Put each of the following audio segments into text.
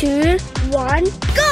two, one, go!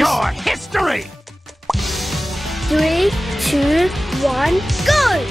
Your history! Three, two, one, go!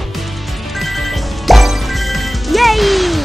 Yay!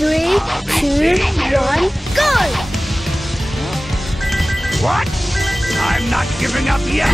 Three, two, one, go! What? I'm not giving up yet!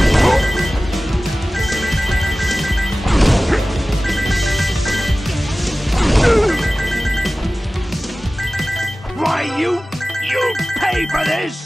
Why, you... you pay for this!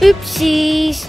Oopsies.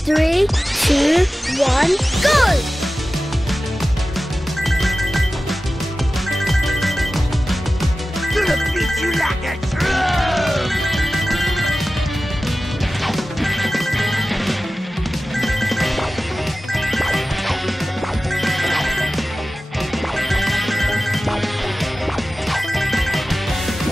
Three, two, one, go! beat you like a!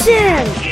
Awesome!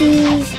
Oopsies.